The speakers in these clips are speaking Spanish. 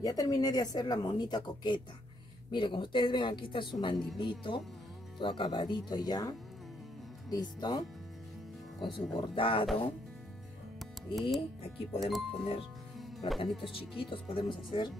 Ya terminé de hacer la monita coqueta. Mire, como ustedes ven, aquí está su mandilito, todo acabadito ya. Listo. Con su bordado. Y aquí podemos poner platanitos chiquitos. Podemos hacer,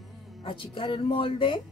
achicar el molde.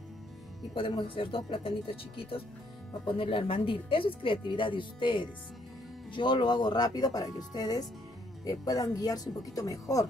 Y podemos hacer dos platanitos chiquitos para ponerle al mandil. Eso es creatividad de ustedes. Yo lo hago rápido para que ustedes eh, puedan guiarse un poquito mejor.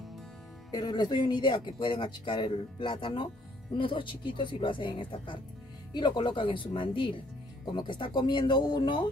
Pero les doy una idea que pueden achicar el plátano, unos dos chiquitos y lo hacen en esta parte. Y lo colocan en su mandil, como que está comiendo uno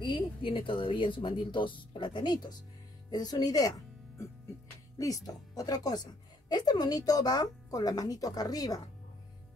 y tiene todavía en su mandil dos platanitos. Esa es una idea. Listo, otra cosa. Este monito va con la manito acá arriba,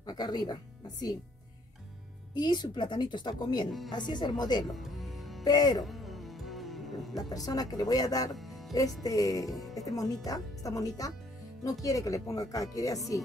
acá arriba, así. Y su platanito está comiendo. Así es el modelo. Pero la persona que le voy a dar este, este monita, esta monita, no quiere que le ponga acá, quiere así.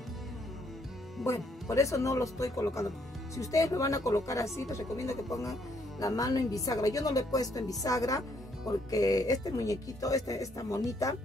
Bueno, por eso no lo estoy colocando. Si ustedes lo van a colocar así, les recomiendo que pongan la mano en bisagra. Yo no lo he puesto en bisagra porque este muñequito, este, esta monita,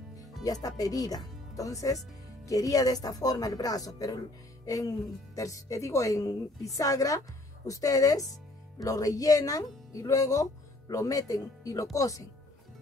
ya está pedida. Entonces, quería de esta forma el brazo, pero en, te digo, en bisagra, ustedes lo rellenan y luego lo meten y lo cosen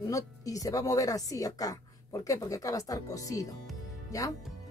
no, y se va a mover así acá. ¿Por qué? Porque acá va a estar cocido,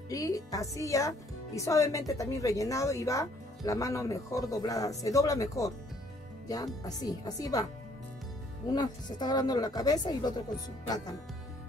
Y así ya, y suavemente también rellenado y va la mano mejor doblada, se dobla mejor, ¿ya? Así, así va. Uno se está agarrando la cabeza y el otro con su plátano.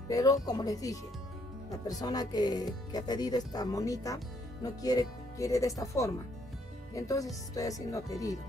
Pero como les dije, la persona que, que ha pedido esta monita no quiere, quiere de esta forma. entonces estoy haciendo pedido.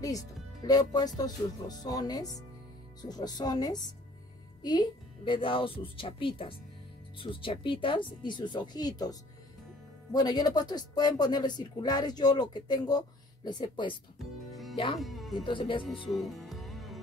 Listo. Le he puesto sus rosones, sus rosones y le he dado sus chapitas, sus chapitas y sus ojitos. Bueno, yo le he puesto, pueden ponerle circulares, yo lo que tengo les he puesto, ¿ya? Y entonces le hacen su,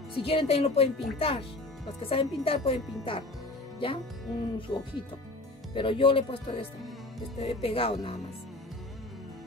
si quieren también lo pueden pintar, los que saben pintar pueden pintar, ¿ya? su ojito, pero yo le he puesto este, este he pegado nada más.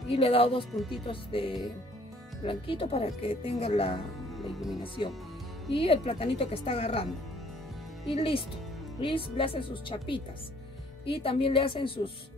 Y le he dado dos puntitos de blanquito para que tenga la, la iluminación. Y el platanito que está agarrando y listo. Y le hacen sus chapitas. Y también le hacen sus,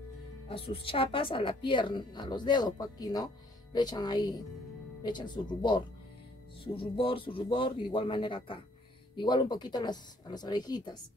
a sus chapas a la pierna, a los dedos, por aquí, ¿no? Le echan ahí, le echan su rubor. Su rubor, su rubor, de igual manera acá. Igual un poquito a las, a las orejitas.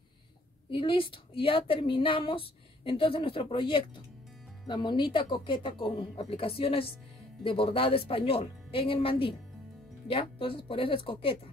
Y listo, ya terminamos entonces nuestro proyecto. La monita coqueta con aplicaciones de bordado español en el mandil. ¿Ya? Entonces por eso es coqueta.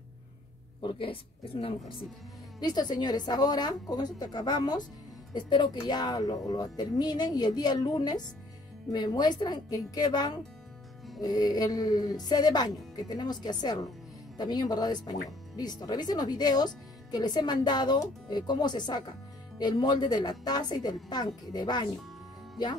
Porque es, es una mujercita. Listo, señores, ahora con eso te acabamos. Espero que ya lo, terminen y el día lunes me muestran en qué van eh, el C de baño, que tenemos que hacerlo, también en verdad español. Listo, revisen los videos que les he mandado, eh, cómo se saca el molde de la taza y del tanque de baño, ¿ya?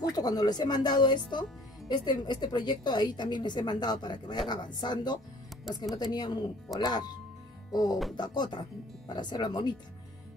Justo cuando les he mandado esto, este, este proyecto ahí también les he mandado para que vayan avanzando, las que no tenían polar, o Dakota para hacer la monita.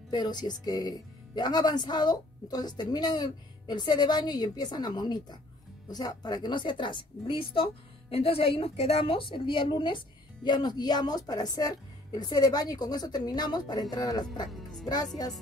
Pero si es que han avanzado, entonces terminan el, el C de baño y empiezan la monita. O sea, para que no se atrase. ¿Listo? Entonces ahí nos quedamos el día lunes. Ya nos guiamos para hacer el C de baño y con eso terminamos para entrar a las prácticas. Gracias.